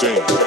sing.